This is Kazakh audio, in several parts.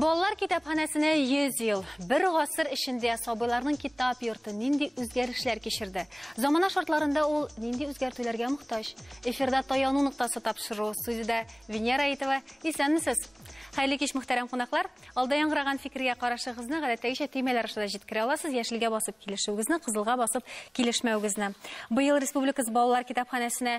Балалар китапханәсенә 100 ел. Бер гасыр эчендә сабыйларның китап йорты нинди үзгәрешләр кичерде? Замана шартларында ул нинди үзгәртүләргә мохтаҗ? Эфирда таяну нуктасы тапшыру студиядә Венера Әйтова. Исәнмесез? Хәйле кич мөхтәрәм кунаклар. Алда яңгыраган фикергә карашыгызны гадәттәгечә төймәләр аша җиткерә аласыз. Яшелгә басып килешүегезне, кызылга басып килешмәүегезне. Быел республикабыз балалар китапханәсенә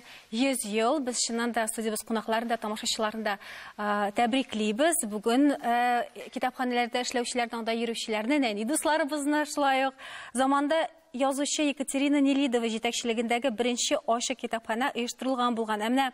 100 ел. Без чыннан да студиябыз кунакларын да, тамашачыларын да а, тәбриклибез. Бүген а, китапханәләрдә эшләүчеләрнең да йөрүчеләрне, нәни дусларыбызны шулай ук заманда язучы Екатерина Нелидова җитәкчелегендәге беренче ачык китапханә оештырылган булган. Ә менә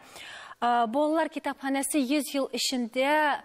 а, балалар китапханәсе 100 ел эчендә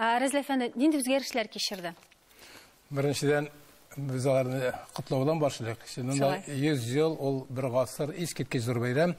Рәзлә әфәнде, нинди үзгәрешләр кичерде? Беренчедән без аларны котлаудан башлыйк. Шунда 100 ел ул бер гасыр искиткеч зур бәйрәм.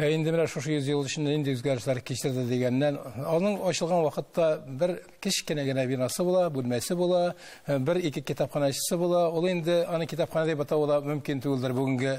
Ә инде менә шушы 100 ел эчендә нинди үзгәрешләр кичерде дигәннән, аның ачылган вакытта бер кичкенә генә бинасы була, бүлмәсе була, бер ике китапханәчесе була. Ул инде аны китапханә дип атау да мөмкин түгелдер бүгенге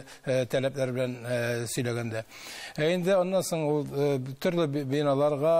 таләпләр белән сөйләгәндә. Ә инде аннан соң ул төрле биналарга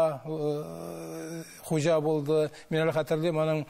хуҗа булды. Мин әле хәтерлим аның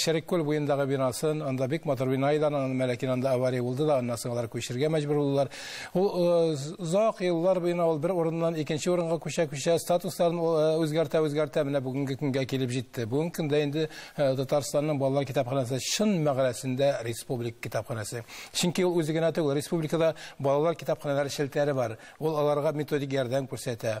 буендагы бинасын, анда бик матур бина иде, анда авария булды да, аннан соң алар күчергә мәҗбүр булдылар. Ул зак еллар буена ул бер урыннан икенче урынга күчә күчә статусларын үзгәртә үзгәртә менә бүгенге көнгә килеп җитте. Бүген көндә инде Татарстанның балалар китапханәсе чын мәгънәсендә республик китапханәсе. Чөнки ул үзе генә түгел, республикада балалар китапханәләре шелтәре бар. Ул аларга методик ярдәм күрсәтә.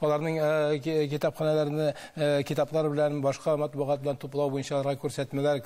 Аларның китапханәләрне китаплар белән башка матбугат белән туплау буенча аларга күрсәтмәләр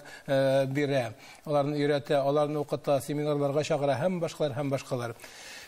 бирә. Аларны өйрәтә, аларны укыта, семинарларга чакыра һәм башкалар һәм башкалар.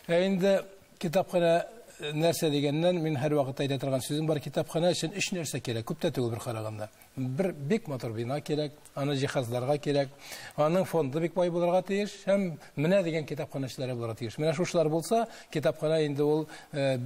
Инде китапханә нәрсә дигәннән мин һәр вакыт әйтә торган бар китапханә өчен өч нәрсә кирәк күп тә түгел бер караганда бер бик матур бина кирәк аны җиһазларга кирәк аның фонды бик бай булырга тиеш һәм менә дигән китапханәчеләре булырга тиеш. Менә шушылар булса китапханә инде ул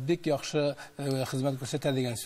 бик яхшы хезмәт күрсәтә дигән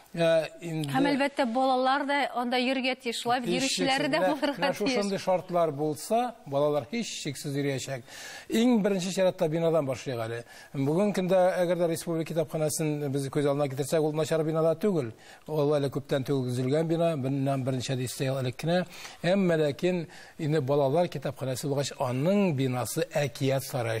Һәм әлбәттә балалар да анда йөргә тиеш, шулай йөрүчеләре дә булырга тиеш. Шушындый шартлар булса, балалар һич шиксез йөрәчәк. Иң беренче чиратта бинадан башлыйк әле. Бүген көндә әгәр дә республика китапханәсен без күз алдына китерсәк, ул начар бинада түгел. Ул әле күптән төзелгән бина, биннан беренче дистә ел элек кенә. Әмма ләкин инде балалар китапханәсе булгач, аның бинасы әкият сарае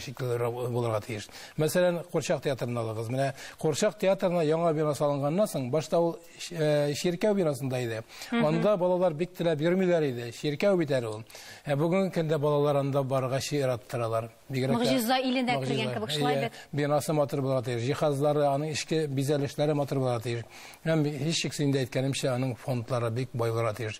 шикелле булырга тиеш. Мәсәлән, Курчак театрын алыгыз. Менә Курчак театрына яңа бина салынганнан соң башта ул ширкәү бинасында иде. Анда балалар бик теләп йөрмиләр иде. Ширкәү бит әле ул. Ә бүгенге көндә балалар анда барырга шиrat торалар. Мөгҗиза иленә кергән кебек шулай бит. Бинасы матур була тиеш. Җиһазлары, аның эчке бизәлешләре матур була тиеш. Һәм һич шиксез инде әйткәнемчә, аның фондлары бик бай була тиеш.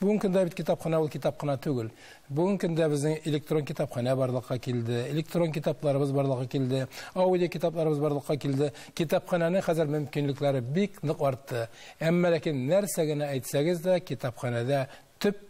Бүгенге көндә бит китапхана ул китапхана түгел. Бүгенге көндә безнең электрон китапхана барлыкка килде. Электрон китапларыбыз барлыкка килде. Аудио китапларыбыз барлыкка килде. Китапхананың хәзер мөмкинлекләре бик нык артты. Әмма ләкин нәрсә генә әйтсәгез дә, китапханәдә төп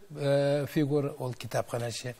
фигур ул китапханәче.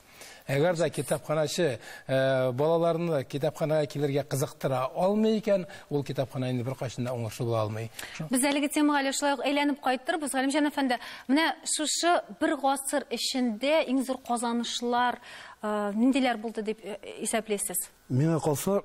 Әгәр дә китапханачы балаларны китапханага килергә кызыктыра алмый икән, ул китапхана инде бер кайчан да уңышлы була алмый. Без әлеге темага әле шулай ук әйләнеп кайттырбыз. Галимҗан әфәнде, менә шушы бер гасыр эчендә иң зур казанышлар ниндиләр булды дип исәпләйсез? Миңа калса,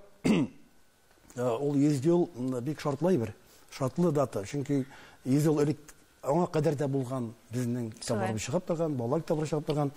ул 100 ел бик шартлы бер. Шартлы дата, чөнки 100 ел элек аңа кадәр дә булган безнең китапларыбыз чыгып торган, балалар китаплары чыгып торган.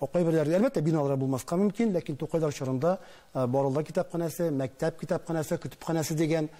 Окай берләрдә әлбәттә биналар булмаска мөмкин, ләкин Тукайдар чорында балалар китапханәсе, мәктәп китапханәсе, көтүпханәсе дигән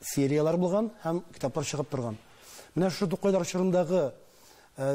сериялар булган һәм китаплар чыгып торган. Менә шушы Тукайдар чорындагы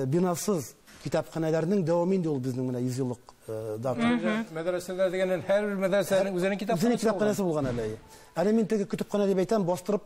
бинасыз китапханәләрнең дәвам инде ул безнең менә 100 еллык дата. Мәдрәсәләр һәр бер мәдрәсәнең үзенең китапханәсе. Булган әле. Әле мин теге көтүпханә дип әйтәм, бастырып,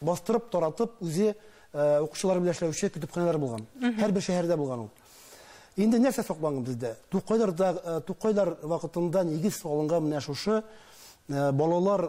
бастырып, таратып, үзе укучылар белән эшләүче көтүпханәләр булган. Һәр бер шәһәрдә булган ул. Инде нәрсә сакланган бездә? Тукайларда Тукайлар вакытында нигез салынган менә шушы балалар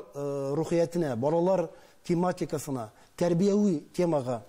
рухиятенә, балалар тематикасына, тәрбияви темага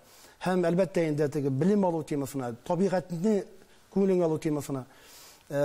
һәм әлбәттә инде теге белем алу темасына, табигатьне күңелеңә алу темасына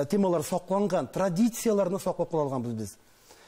темалар сакланган, традицияларны саклап калган без.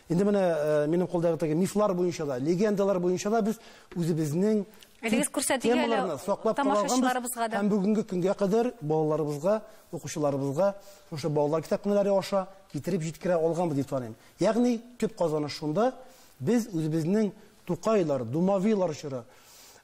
Инде менә минем кулдагы теге мифлар буенча да, легендалар буенча да без үзебезнең Әдегез күрсәтүгә тамашачыларыбызга да. Һәм бүгенге көнгә кадәр балаларыбызга, укучыларыбызга шушы балалар китапханәләре аша китереп җиткерә алганбыз дип саныйм. Ягъни төп казаныш шунда, без үзебезнең Тукайлар, Думавилар чоры,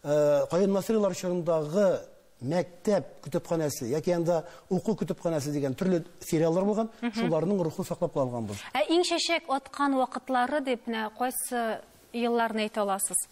Кайын Насырлар чорындагы мәктәп көтөпханәсе яки анда уку көтөпханәсе деген төрле сериаллар булган шуларның рухын саклап калганбыз Ә иң шәшәк аткан вакытлары дип менә кайсы елларны әйтә аласыз?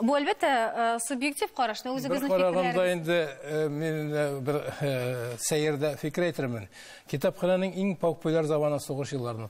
Бу әлбәттә э, субъектив фикерләрегез. инде э, мин э, бер э, сәердә фикер әйтермен. Китапхананың иң популяр заманы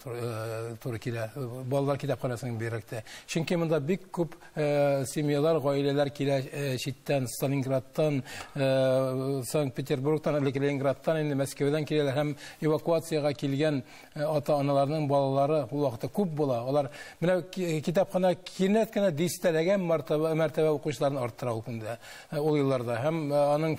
туры э, туры килә. Балалар китапханасының бирәктә. Чөнки монда бик күп э, семьялар, гаиләләр килә читтән, Сталинградтан, э, Санкт-Петербургтан, әле Ленинградтан, инде Мәскәүдән киләләр һәм эвакуацияга килгән э, ата-аналарның балалары ул вакытта күп була. Алар менә ки- китапхана кинәт кенә дистәләгән мәртәбә мәртәбә укучыларын арттыра ул көндә. Э, Ул елларда һәм э, аның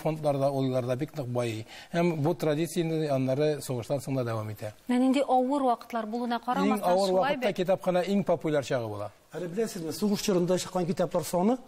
фондларда ул елларда бик нык бай. Һәм бу традиция инде аннары сугыштан соң да дәвам итә. Менә нинди авыр вакытлар булуына Иң карамастан авыр вакытта китапхана иң популяр чагы була. Әле беләсезме, сугыш чорында чыккан китаплар саны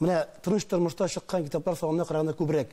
менә тыныч тормышта чыккан китаплар санына караганда күбрәк.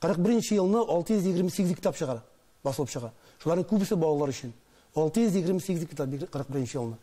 41 елны 628 китап чыгара, басылып чыга. Шуларның күбесе балалар өчен. 628 китап 41 елны.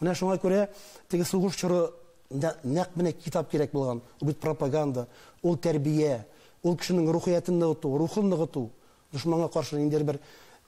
Менә шуңа күрә теге сугыш чоры нә- нәкъ менә китап кирәк булган. Ул бит пропаганда, ул тәрбия, ул кешенең рухиятын ныгыту, рухын ныгыту. Дошманга каршы инде бер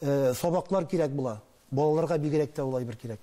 э, сабаклар кирәк була. Балаларга бигрәк тә улай бер кирәк.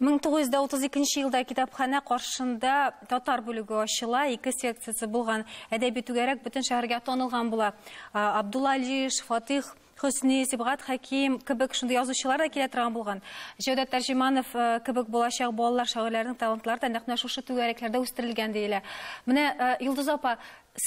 1932 елда китапхана каршында татар бүлеге ачыла, ике секциясе булган әдәби түгәрәк бөтен шәһәргә танылган була. Абдулла Алиш, Фатих Хөсни, Сибгат Хаким кебек шундый язучылар да килә торган булган. Җәүдәт Тәрҗеманов э, кебек булачак балалар шагыйрьләрнең талантлары да менә шушы түгәрәкләрдә үстерелгән диелә. Менә э, Йолдыз апа,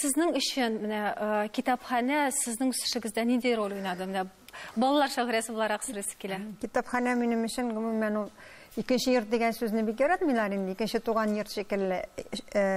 сезнең өчен менә э, китапханә сезнең үсешегездә нинди роль уйнады? Менә балалар шагыйрәсе буларак сөйләсе килә. Китапхана гомумән ул икенче йорт дигән сүзне бик яратмыйлар инде. Икенче туган йорт шикелле.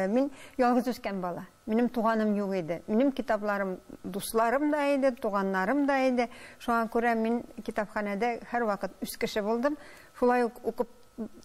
Мин ялгыз үскән бала. Минем туганым юк иде. Минем китапларым дусларым да иде, туганнарым да иде. Шуңа күрә мин китапханәдә һәр вакыт үз кеше булдым. Шулай ук укып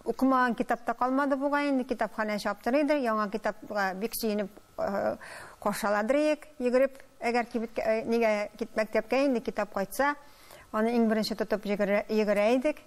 укымаган китапта калмады бугай инде китапхана чаптыр иде. Яңа китапка бик сөенеп кашаладыр идек, йөгереп, әгәр кибет э, нигә мәктәпкә инде китап кайтса, аны иң беренче тотып йөгерә идек.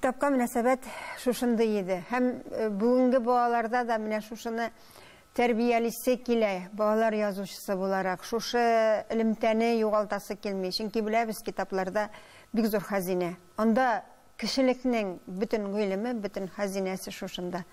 Китапка мөнәсәбәт шушындый иде. Һәм э, бүгенге балаларда да менә шушыны тәрбиялисе килә, балалар язучысы буларак. Шушы элемтәне югалтасы килми. Чөнки беләбез китапларда бик зур хәзинә. Анда кешелекнең бөтен гыйлеме, бөтен хәзинәсе шушында.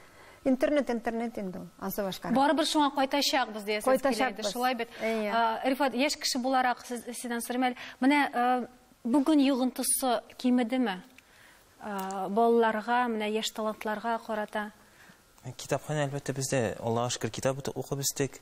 Интернет, интернет инде ул. Асы башка. Барыбер шуңа кайтачакбыз диясез Кайтачакбыз. Шулай бит. Әйе. А, Рифат, яшь кеше буларак сез- сездән сорыйм әле. Менә а, бүген йогынтысы кимедеме? А, Балаларга, менә яшь талантларга карата. Китапхана әлбәттә бездә Аллаһка шөкер китап укып үстек.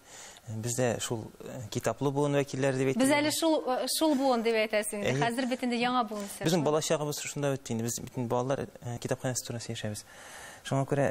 Бездә шул э, китаплы буын вәкилләре дип Без әйтәләр. әле шул шул буын дип әйтәсең. инде. Хәзер бит инде яңа буын. Безнең бала чагыбыз шунда үтте инде. Без бөтен балалар китапханасы турында яшәбез. Шуңа күрә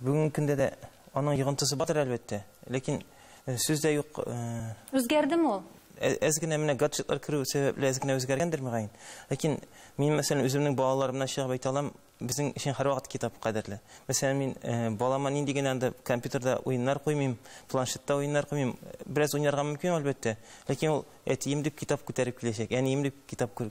бүгенге көндә дә аның йогынтысы батыр әлбәттә. Ләкин сүз дә юк. э, Үзгәрдеме ул? Ә- Әз генә менә гаджетлар керү сәбәпле әз генә үзгәргәндер мөгаен. Ләкин мин мәсәлән үземнең балаларымна чыгып әйтә алам, безнең өчен һәрвакыт китап кадерле. Мәсәлән, мин э, балама нинди генә анда компьютерда уеннар куймыйм, планшетта уеннар куймыйм. Бераз уйнарга мөмкин әлбәттә. Ләкин ул әтием дип китап күтәреп киләчәк. Әнием дип китап кү-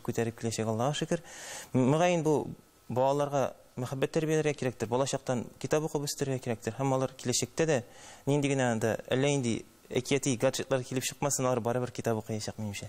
күтәреп киләчәк, Аллаһка шөкер. Мөгаен бу балаларга мәхәббәт тәрбияләргә кирәктер. Балачактан китап укып үстерергә кирәктер. Һәм алар киләчәктә дә нинди генә анда әллә инде әкияти гаджетлар килеп чыкмасын, алар укыячак минемчә.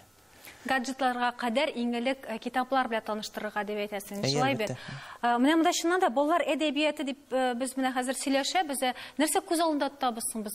гаджетларга кадәр иң элек э, китаплар белән таныштырырга дип әйтәсең. Әйе, Шулай бит. әлбәттә. А, Менә монда чыннан да балалар әдәбияты дип э, без менә хәзер сөйләшәбез. Ә Нәрсә күз алдында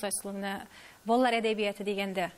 Айсылу менә балалар әдәбияты дигәндә?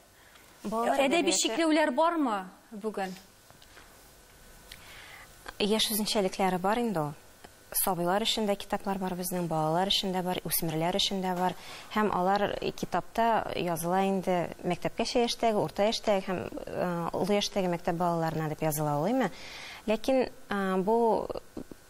Балалар Әдәби әдәбияты- чикләүләр бармы бүген? Яшь үзенчәлекләре бар инде. Сабыйлар өчен дә китаплар бар безнең, балалар өчен дә бар, үсмерләр өчен дә бар. Һәм алар китапта языла инде мәктәпкәчә яшьтәге, урта яшьтәге һәм э, олы яшьтәге мәктәп балаларына дип языла алыймы. Ләкин э, бу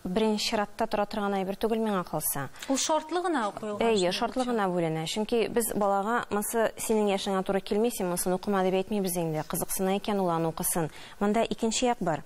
беренче чиратта тора торган әйбер түгел миңа калса. Ул шартлы гына куелган. Әйе, шартлы гына бүленә. Чөнки без балага монсы синең яшеңә туры килми, син монысын укыма дип әйтмибез инде. Кызыксына икән ул аны укысын. Монда икенче як бар.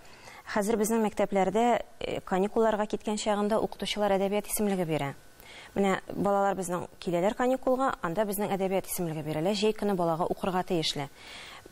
Хәзер безнең мәктәпләрдә э, каникулларга киткән чагында укытучылар әдәбият исемлеге бирә. Менә балалар безнең киләләр каникулга, анда безнең әдәбият исемлеге бирәләр. Җәй көне балага укырга тиешле.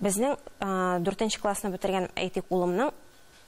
Безнең 4 классны бетергән әйтик улымның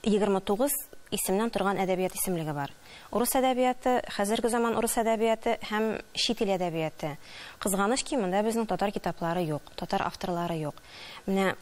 29 исемнән торган әдәбият исемлеге бар. Урыс әдәбияты, хәзерге заман урыс әдәбияты һәм чит ил әдәбияты. Кызганыч ки, монда безнең татар китаплары юк, татар авторлары юк. Менә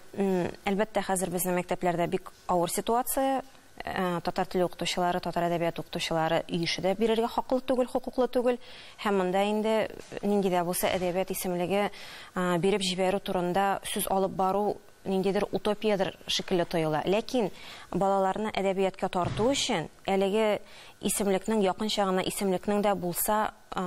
әлбәттә хәзер безнең мәктәпләрдә бик авыр ситуация, татар теле укытучылары, татар әдәбият укытучылары өйеше дә бирергә хаклы түгел, хукуклы түгел. Һәм монда инде нинди дә булса әдәбият исемлеге э, биреп җибәрү турында сүз алып бару ниндидер утопиядыр шикелле тоела. Ләкин балаларны әдәбиятка тарту өчен әлеге исемлекнең якынча гына исемлекнең дә булса э,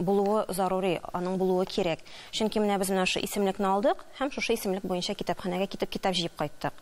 булуы зарури, аның булуы кирәк. Чөнки менә без менә шу исемлекне алдык һәм шушы исемлек буенча китапханәгә китеп китап җыеп кайттык.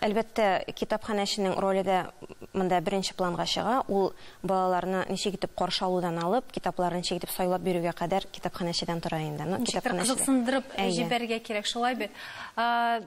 Әлбәттә, китапханәченең роле дә монда беренче планга чыга. Ул балаларны ничек итеп каршы алудан алып, китапларын ничек итеп сайлап бирүгә кадәр китапханәчедән тора инде. Ну, кызыксындырып җибәргә кирәк, шулай бит.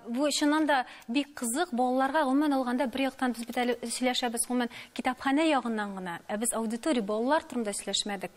Бу чыннан да бик кызык балаларга гомумән алганда бер яктан без бит әле сөйләшәбез гомумән китапханә ягыннан гына, ә без аудитория балалар турында сөйләшмәдек.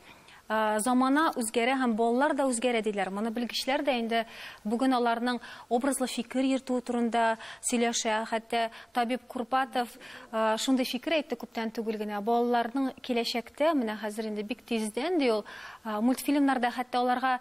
А, Замана үзгәрә һәм балалар да үзгәрә диләр. Моны белгечләр дә инде бүген аларның образлы фикер йөртү турында сөйләшә. Хәтта Табиб Курпатов а, шундый фикер әйтте күптән түгел генә. Балаларның киләчәктә менә хәзер инде бик тиздән ди ул а, мультфильмнарда хәтта аларга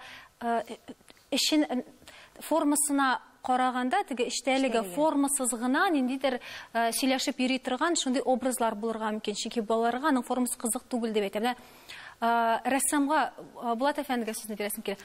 эшен э, формасына караганда теге эчтәлеге формасыз гына ниндидер э, сөйләшеп йөри торган шундый образлар булырга мөмкин. Чөнки балаларга аның формасы кызык түгел дип әйтәм. Э, Булат бирәсем килә.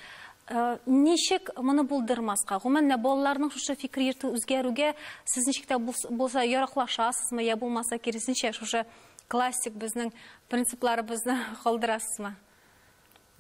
Э, Ничек моны булдырмаска? Гомумән менә балаларның шушы фикер йөртү үзгәрүгә сез ничек тә булс- булса яраклашасызмы, я булмаса киресенчә шушы классик безнең принципларыбызны калдырасызмы?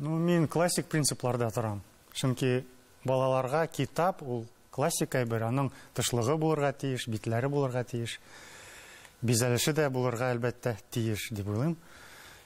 Ну, мин классик принципларда торам. Чөнки балаларга китап ул классик әйбер, аның тышлыгы булырга тиеш, битләре булырга тиеш. Бизәлеше дә булырга әлбәттә тиеш дип уйлыйм.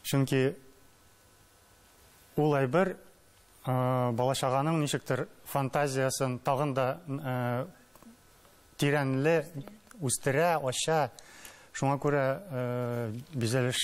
Чөнки ул әйбер э, балачаганың ничектер фантазиясын тагын да тирәнле үстерә, ача. Шуңа күрә бизәлеш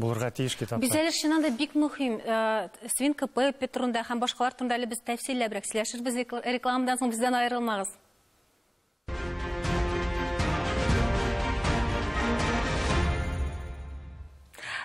булырга тиеш китапта. Бизәлеш чыннан да бик мөһим. Свинка Пеппи турында һәм башкалар турында әле без тәфсилләбрәк сөйләшербез. Рекла- Рекламадан соң бездән аерылмагыз.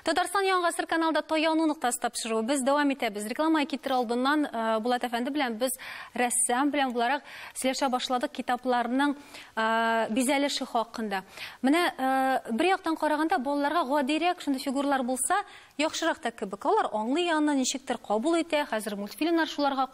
Татарстан яңа гасыр каналда таяну нуктасы тапшыру. Без дәвам итәбез. Реклама китер алдыннан э, Булат әфәнде белән без рәссам белән буларак сөйләшә башладык китапларның э, бизәлеше хакында. Менә э, бер яктан караганда балаларга гадирәк шундый фигуралар булса, яхшырак та кебек. Алар аңлый аны ничектер кабул итә. Хәзер мультфильмнар шуларга.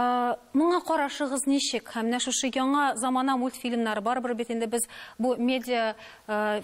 Ә, Моңа карашыгыз ничек? Һәм менә замана мультфильмнары барыбер бит инде без бу медиа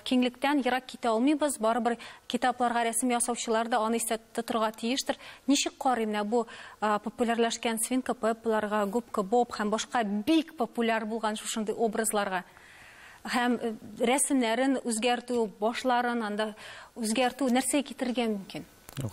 киңлектән ерак китә алмыйбыз. Барыбер китапларга рәсем ясаучылар да аны истә тоторга тиештер. Ничек карый менә бу популярлашкан свинка пеппаларга, губка боб һәм башка бик популяр булган шушындый образларга? Һәм э, рәсемнәрен үзгәртү, башларын анда үзгәртү нәрсә китергә мөмкин?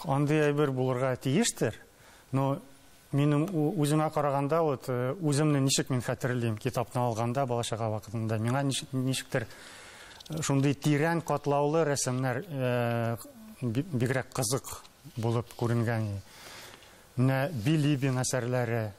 Андый әйбер булырга тиештер. Но минем у- үземә караганда вот э, үземне ничек мин хәтерлим китапны алганда балачага вакытында миңа ничек- ничектер э, шундый тирән катлаулы рәсемнәр э, би- бигрәк кызык булып күренгән. Менә Билибин әсәрләре,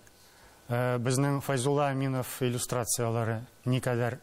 безнең Файзулла Аминов иллюстрациялары никадәр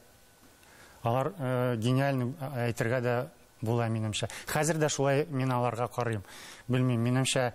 алар гениальный әйтергә дә була минемчә. Хәзер дә шулай мин аларга карыйм. Белмим, минемчә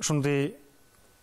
шундый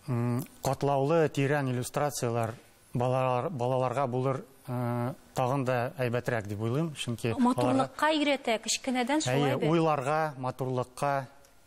м, катлаулы тирән иллюстрациялар балалар, балаларга булыр э, тагын да әйбәтрәк дип уйлыйм. Чөнки Матурлыкка өйрәтә, кечкенәдән шулай Әйе, уйларга, матурлыкка,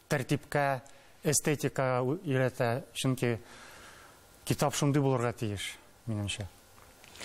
тәртипкә, эстетикага өйрәтә. Чөнки китап шундый булырга тиеш, минемчә.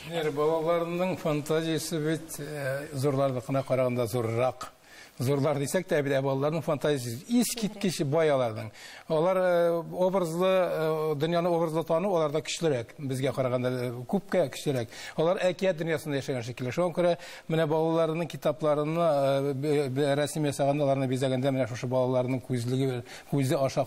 Нер балаларның фантазиясы бит э, зурлардыкына караганда зуррак. Зурлар дисәк тә бит ә балаларның фантазиясы искиткеч баяларның. Алар э, образлы э, дөньяны образлы тану аларда көчлерәк. Безгә караганда э, күпкә көчлерәк. Алар әкият дөньясында яшәгән шикелле. Шуңа күрә менә балаларның китапларына э, бе- бе- рәсем ясаганда аларны бизәгәндә менә шушы балаларның күзлеге күзе аша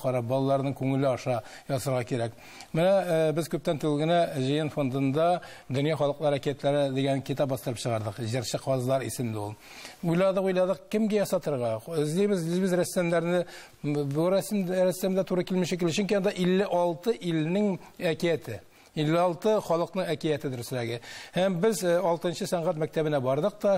карап, балаларның күңеле аша ясарга кирәк. Менә э, без күптән түгел генә җыен фондында Дөнья халыклар әкиятләре дигән китап бастырып чыгардык. Җырчы казлар исемле ул. Уйладык, уйладык, кемгә ясатырга? Эзлибез, эзлибез рәссамнарны. Бу рәсем рәссамда туры килмеше килә. Чөнки анда 56 илнең әкияте. 56 халыкның әкияте дөресрәге. Һәм без 6нчы сәнгать мәктәбенә бардык та,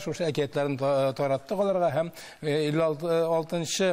шушы әкиятләрне тараттык аларга һәм 56нчы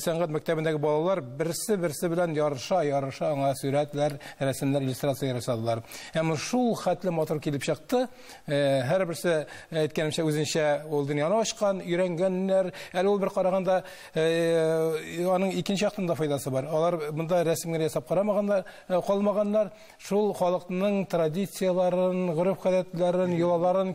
сәнгать мәктәбендәге балалар берсе берсе белән ярыша, ярыша аңа сүрәтләр, рәсемнәр, иллюстрация ясадылар. Һәм шул хәтле мотор килеп чыкты. Һәр берсе әйткәнемчә үзенчә ул дөньяны ачкан, өйрәнгәннәр. Әле ул бер караганда аның икенче яктан да файдасы бар. Алар монда рәсем ясап карамаганнар, калмаганнар. Шул халыкның традицияларын, гореф-гадәтләрен, йолаларын,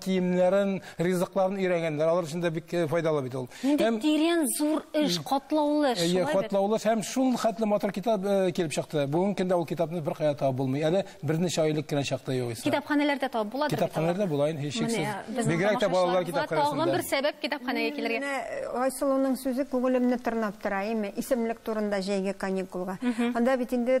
киемнәрен, ризыкларын өйрәнгәннәр. Алар өчен дә бик файдалы бит ул. Тирән зур эш, катлаулы эш. Әйе, катлаулы һәм шул хәтле мотор китап килеп чыкты. Бүген көндә ул китапны бер кая табып булмый. Әле бер ничә айлык кенә чакта югыйсә. Китапханәләрдә табып була. Китапханәләрдә була инде һичшиксез. Бигрәк тә балалар китапханәсендә. Тагын бер сәбәп китапханәгә килергә. Айсылуның сүзе күңелемне тырнап тора, име, исемлек турында җәйге каникулга. Анда бит инде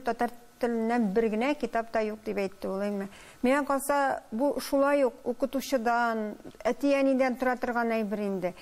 татар теленнән бер генә китап та юк дип әйтте ул, име. Миңа калса, бу шулай ук укытучыдан, әти-әнидән тора торган әйбер инде.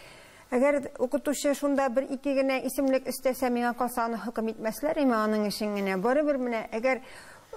Әгәр укытучы шунда бер ике генә исемлек өстәсә, миңа калса аны хөкем итмәсләр име аның эшен генә. Барыбер менә әгәр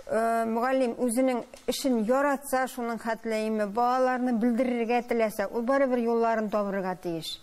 мөгаллим үзенең эшен яратса, шуның хәтле име, балаларны белдерергә теләсә, ул барыбер юлларын табырга тиеш.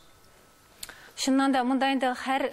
Шуннан да монда инде һәр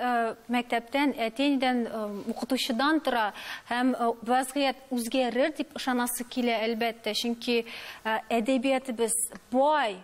мәктәптән, әтинидән, укытучыдан тора һәм вазгыять үзгәрер дип ышанасы килә әлбәттә, чөнки әдәбиятыбыз бай,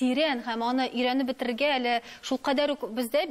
тирән һәм аны өйрәнеп бетергә әле шул кадәр үк бездә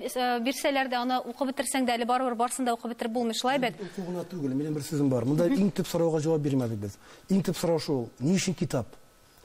бирсәләр дә аны укып бетерсәң дә әле барыбер барсын да укып бетереп булмый шулай бит. Укугына түгел, минем бер сүзем бар. Монда иң төп сорауга җавап бирмәдек без. Иң төп сорау шул: ни өчен китап?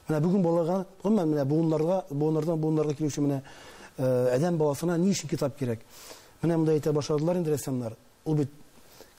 Менә бүген балага, менә буыннарга, буыннардан буыннарга килүче менә әдәм баласына ни өчен китап кирәк? Менә монда әйтә башладылар инде рәссамнар. Ул бит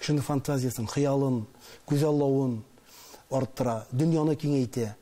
кешенең фантазиясын, хыялын, күзаллавын арттыра, дөньяны киңәйтә.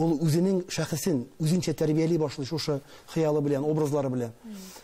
Ул үзенең шәхесен үзенчә тәрбияли башлый шушы хыялы белән, образлары белән.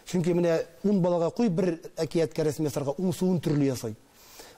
Чөнки менә ун балага куй бер әкияткә рәсем ясарга, ун суын төрле ясый.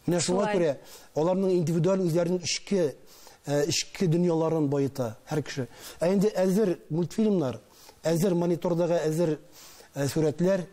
Менә шуңа күрә аларның индивидуаль үзләренең ичке ичке дөньяларын байыта һәр кеше. Ә инде әзер мультфильмнар, әзер монитордагы әзер сүрәтләр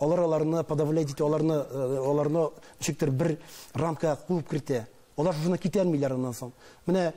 алар аларны подавлять итә, аларны аларны ничектер бер рамка куып кертә. Алар шуны китәлмиләр аннан соң. Менә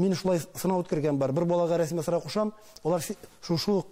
мин шулай сынау үткәргән бар. Бер балага рәсем ясарга кушам, алар шушы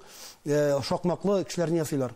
шакмаклы кешеләрне ясыйлар.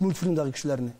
Мультфильмдагы кешеләрне.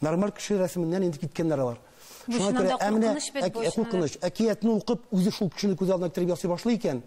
Нормаль кеше рәсеменнән инде киткәннәр алар. Шуңа күрә әмнә куркыныч, әкиятне укып, үзе шул кешене күз алдына китереп ясый башлый икән.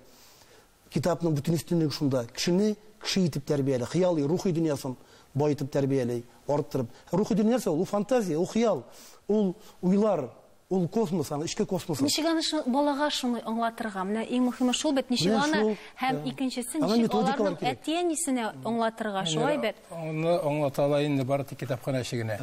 Китапның бүтән өстенлеге шунда. Кешене кеше итеп тәрбияле, хыялый, рухи дөньясын байытып тәрбиялей, арттырып. Рухи дөнья нәрсә? Ул фантазия, ул хыял, ул уйлар, ул космос, аны ичке космос. Ничек аны балага шуны аңлатырга? Менә иң мөһиме шул бит, ничек аны һәм икенчесе ничек аларның әтиәнисенә аңлатырга, шулай бит. Аны аңлата ала инде бары тик китапхана ишегенә.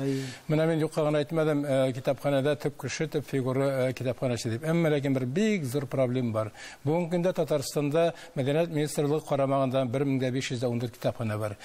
Менә мин юкка гына әйтмәдем, китапханәдә төп кеше, төп фигура китапханачы дип. Әмма ләкин бер бик зур проблем бар. Бүгенге көндә Татарстанда мәдәният министрлыгы карамагында 1514 китапхана бар.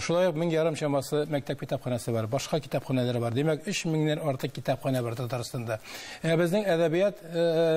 Шулай ук 1000 ярым чамасы мәктәп китапханасы бар, башка китапханалар бар. Димәк, 3000 дән артык китапхана бар Татарстанда. Безнең әдәбият,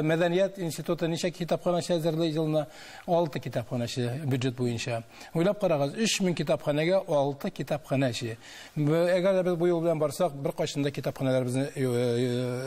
мәдәният институты ничә китапханасы әзерләй елына 6 китапханасы бюджет буенча. Уйлап карагыз, 3000 китапханәгә 6 китапханасы. Әгәр без бу ел белән барсак, бер кайчанда китапханаларыбызны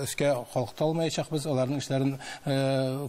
өскә халыкта алмаячакбыз, аларның эшләрен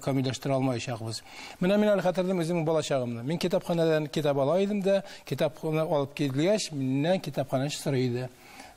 камилләштерә алмаячакбыз. Менә мин әле хәтердәм үземнең балачагымны. Мин китапханадан китап ала идем дә, китапхана алып килгәч, миннән китапханачы сорый иде.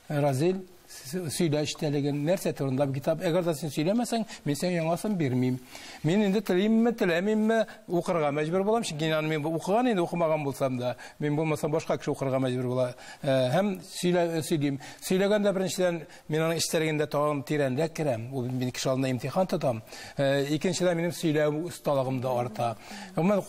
Разил сөйлә эчтәлеген нәрсә турында бу китап әгәр дә син сөйләмәсәң мин сиңа яңасын бирмим мин инде телимме теләмимме укырга мәҗбүр булам чөнки аны мин укыган инде укымаган булсам да мин булмасам башка кеше укырга мәҗбүр була һәм сөйлә сөйлим сөйләгәндә беренчедән мин аның эчтәлегендә тагын тирәнрәк керәм ул мин кеше алдында имтихан тотам икенчедән минем сөйләү осталыгым да арта гомумән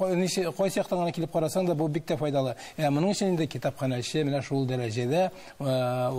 кайсы яктан гына килеп карасаң да бу бик тә файдалы моның өчен инде китапханәче менә шул дәрәҗәдә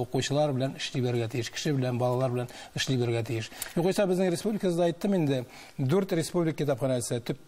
укучылар белән эшли берергә тиеш кеше белән балалар белән эшли бергә тиеш. Югыйсә безнең республикабызда әйттем инде. Дүрт республика китапханасы төп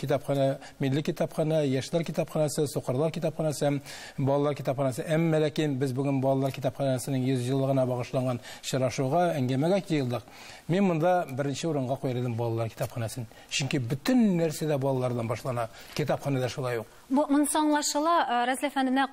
китапхана милли китапхана яшьләр китапханасы сукырлар китапханасы балалар китапханасы әмма ләкин без бүген балалар китапханасының йөз еллыгына багышланган очрашуга әңгәмәгә килдек. Мин монда беренче урынга куйдым балалар китапханасын чөнки бөтен нәрсә дә балалардан башлана. Китапханада шулай ук Бу монысы аңлашыла, Разил әфәнде, менә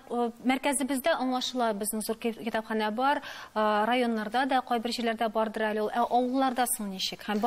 мәркәзебездә аңлашыла безнең зур ки- китапханә бар, э, районнарда да, кайбер җирләрдә бардыр әле ул. Ә авылларда соң ничек? Һәм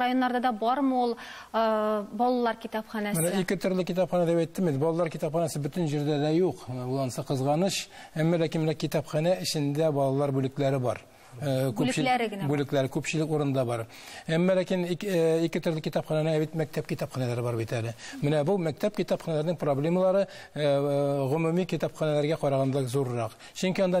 да бармы ул э, балалар Менә китапханәсе? ике төрле китапхана дип әйттем бит. Балалар китапханасы бөтен җирдә дә юк. Ул ансы кызганыч. Әмма ләкин менә китапхана эчендә балалар бүлекләре бар. Э, күпчел- Бүлекләре генә бар. Бүлекләре күпчелек урында бар. Әмма ләкин ик- э, ике төрле китапхана бит мәктәп китапханалары бар бит әле. Менә бу мәктәп китапханаларының проблемалары э, э, гомуми китапханаларга караганда зуррак. Чөнки анда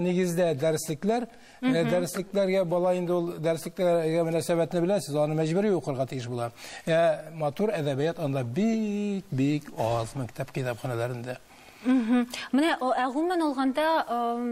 нигездә дәреслекләр, э, дәреслекләргә бала инде ул дәреслекләргә мөнәсәбәтне беләсез, аны мәҗбүри укырга тиеш була. Ә матур әдәбият анда бик бик аз мәктәп китапханаларында. Менә ә гомумән алганда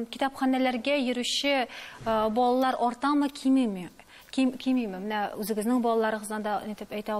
китапханәләргә йөрүче э, балалар артамы, кимиме? Ким, кимиме? Менә үзегезнең балаларыгыздан да ни дип әйтә.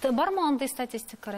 Т- Бармы андый статистика,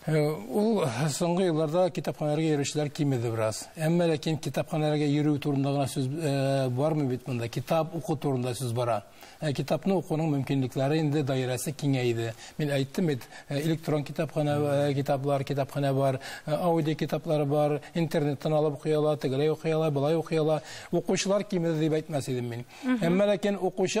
Ул соңгы елларда китапханаларга йөрүчеләр кимеде бераз. Әмма ләкин китапханаларга йөрү турында гына сүз э, бармы бит монда? Китап уку турында сүз бара. Ә, Китапны укуның мөмкинлекләре инде даирәсе киңәйде. Мин әйттем бит, э, электрон китапхана э, китаплар, китапхана бар, э, аудио китаплар бар, интернеттан алып укый ала, тегеләй укый ала, былай укый ала. Укучылар кимеде дип әйтмәс идем мин. Әмма ләкин укучы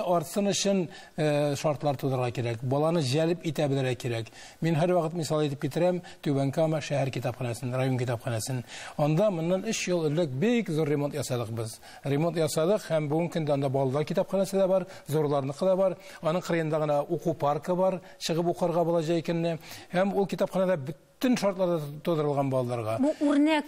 артсын өчен э, шартлар тудырга кирәк. Баланы җәлеп итә белергә кирәк. Мин һәр вакыт мисал итеп китерәм Түбән Кама шәһәр китапханасын, район китапханасын. Анда моннан 3 ел элек бик зур ремонт ясадык без. Ремонт ясадык һәм бүгенге көндә анда балалар китапханасы да бар, зурларныкы да бар. Аның кырыенда гына уку паркы бар, чыгып укырга була җәй көнне. Һәм ул китапханада бөтен шартлар тудырылган балаларга. Бу үрнәк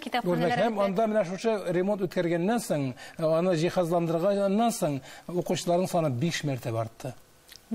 китапханәләр. һәм анда менә шушы ремонт үткәргәннән соң, аны җиһазландырганнан соң укучыларның саны 5 мәртәбә артты.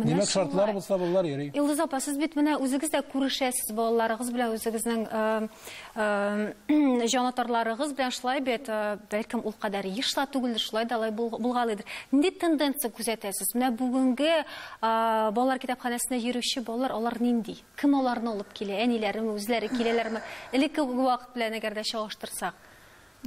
Димәк шартлар булса балалар йөри. Илдыз апа, сез бит менә үзегез дә күрешәсез балаларыгыз белән, үзегезнең э, э, җанатарларыгыз белән шулай бит, э, бәлкем ул кадәр еш та түгелдер, шулай да алай бул- булгалыдыр. Нинди тенденция күзәтәсез? Менә бүгенге э, балалар китапханәсенә йөрүче балалар, алар нинди? Кем аларны алып килә? Әниләреме, үзләре киләләрме? Элекке вакыт белән әгәр дә чагыштырсак.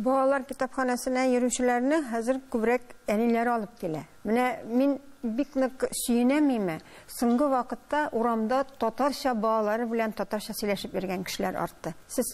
Балалар китапханәсенә йөрүчеләрне хәзер күбрәк әниләре алып килә. Менә мин бик нык сөенәм име. Соңгы вакытта урамда татарча балалары белән татарча сөйләшеп йөргән кешеләр артты. Сез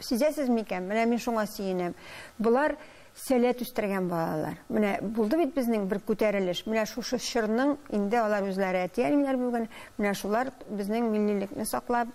сизәсез микән? Менә мин шуңа сөенәм. Булар сәләт үстергән балалар. Менә булды бит безнең бер күтәрелеш. Менә шушы чорның инде алар үзләре әтиәниләр бүген. Менә шулар безнең милливлекне саклап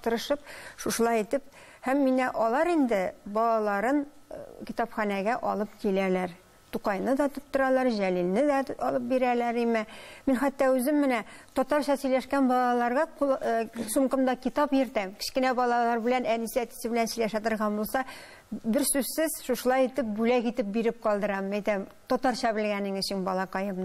тырышып, шушылай итеп һәм менә алар инде балаларын э, китапханәгә алып киләләр. Тукайны да тоттыралар, Җәлилне дә т- алып бирәләр име. Мин хәтта үзем менә татарча сөйләшкән балаларга кул- э, сумкамда китап йөртәм. Кичкенә балалар белән әнисе әтисе белән сөйләшә торган булса, бер сүзсез шушылай итеп бүләк итеп биреп калдырам. Әйтәм, татарча белгәнең өчен балакаем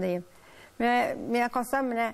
дием. Менә миңа калса менә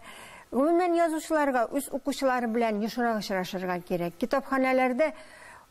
гомумән язучыларга үз укучылары белән ешрак очрашырга кирәк. Китапханәләрдә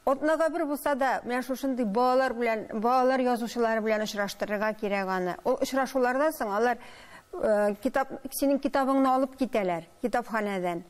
Атнага бер булса да, менә шушындый балалар белән, балалар язучылары белән очраштырырга кирәк аны. Ул очрашулардан соң алар э, китап, синең китабыңны алып китәләр китапханәдән.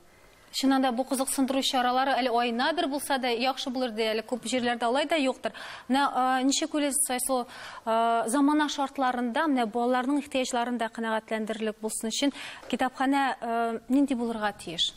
Чыннан да бу кызыксындыру чаралары әле айна бер булса да яхшы булыр ди, әле күп җирләрдә алай да юктыр. Менә э, ничек уйлыйсыз, Айсыл, э, замана шартларында менә балаларның ихтыяҗларын да канәгатьләндерерлек булсын өчен китапханә нинди булырга тиеш?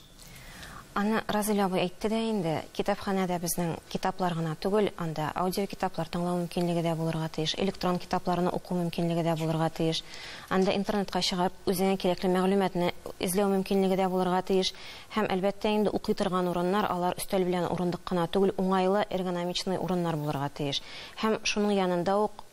Аны Разил абый әйтте дә инде, китапханәдә безнең китаплар гына түгел, анда аудио китаплар тыңлау мөмкинлеге дә булырга тиеш, электрон китапларны уку мөмкинлеге дә булырга тиеш. Анда интернетка чыгып, үзеңә кирәкле мәгълүматны эзләү мөмкинлеге дә булырга тиеш. Һәм әлбәттә инде укый торган урыннар, алар өстәл белән урындык кына түгел, уңайлы эргономичный урыннар булырга тиеш. Һәм шуның янында ук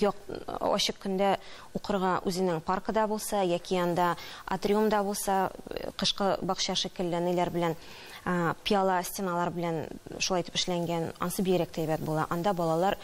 як ачык көндә укырга үзенең паркы да булса, яки анда атриум да булса, кышкы бакча шикелле ниләр белән а, пиала стеналар белән шулай итеп эшләнгән, ансы тә әйбәт була. Анда балалар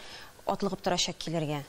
атлыгып торачак килергә.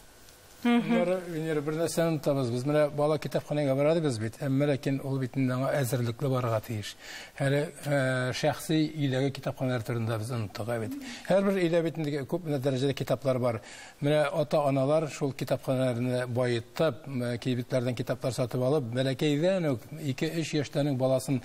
Венера bir нәрсәне табыз. Без менә бала. Әмма ләкин ул бит инде аңа әзерлекле барырга тиеш. Һәр шәхси иләге китапханәләр турында без оныттык бит. Һәр бер илә бит инде күп менә дәрәҗәдә китаплар бар. Менә ата-аналар шул китапханәләрне байытып, кибетләрдән китаплар сатып алып, бәләкәйдән үк 2-3 яшьтәнең баласын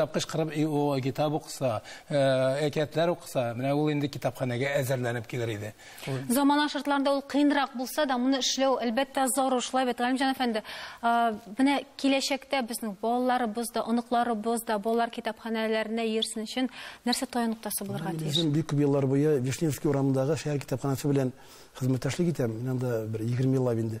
шартларында ул кыйынрак булса да, моны эшләү әлбәттә зарур. Шулай бит, Галимҗан әфәнде. А, Менә киләчәктә безнең балаларыбыз да, оныкларыбыз да балалар китапханәләренә йөрсен өчен нәрсә таян ноктасы булырга тиеш? Үзем бик күп еллар буе Вишневский урамындагы шәһәр китапханасы белән хезмәттәшлек итәм. Анда бер 20 еллап инде.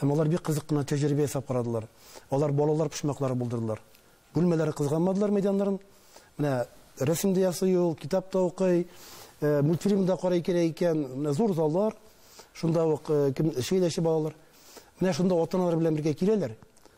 Һәм алар бик кызык кына тәҗрибә ясап карадылар. Алар балалар пошмаклары булдырдылар. Бүлмәләре кызганмадылар мәйданнарын. Менә рәсемдә ясый ул, китапта укый, э, мультфильмда карый кирәк икән. Менә зур заллар. Шунда ук э, кем шәйләшә балалар. Менә шунда ата-аналар белән бергә киләләр.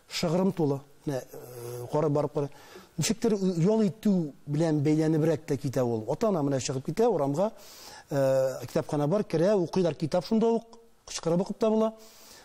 Шыгрым тулы. Менә э, кара барып кара. Ничектер ял итү белән бәйләнебрәк тә китә ул. Ата-ана менә чыгып китә урамга. Э, китапхана бар, керә, укыйлар китап шунда ук. Кычкырып укып та була.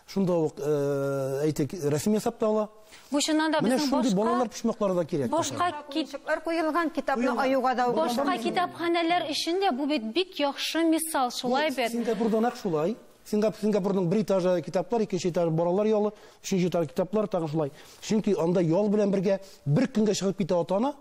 Шунда ук э, әйтик рәсем ясап та ала. Бу чыннан да безнең шундый балалар башка пошмаклары да кирәк. башка кит Китаплар куелган китапны аюга да башка китапханәләр өчен дә бу бит бик яхшы мисал, шулай бит. Сингапурда нәкъ шулай. Сингап Сингапурның бер этажы китаплар, икенче этажы балалар ялы, өченче этажы китаплар тагын шулай. Чөнки анда ял белән бергә бер көнгә чыгып китә ата-ана,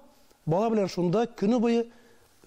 бала белән шунда көне буе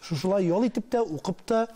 шушылай ял итеп тә, укып та,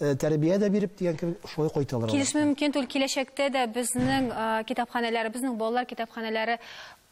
тәрбия дә дигән кебек шулай кайталар. алар. Килешме мөмкин түгел киләчәктә дә безнең а, китапханәләре, безнең балалар китапханәләре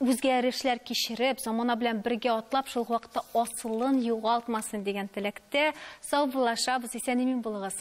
үзгәрешләр кичереп, замана белән бергә атлап, шул вакытта асылын югалтмасын дигән теләктә сау булашабыз, исән-имин булыгыз.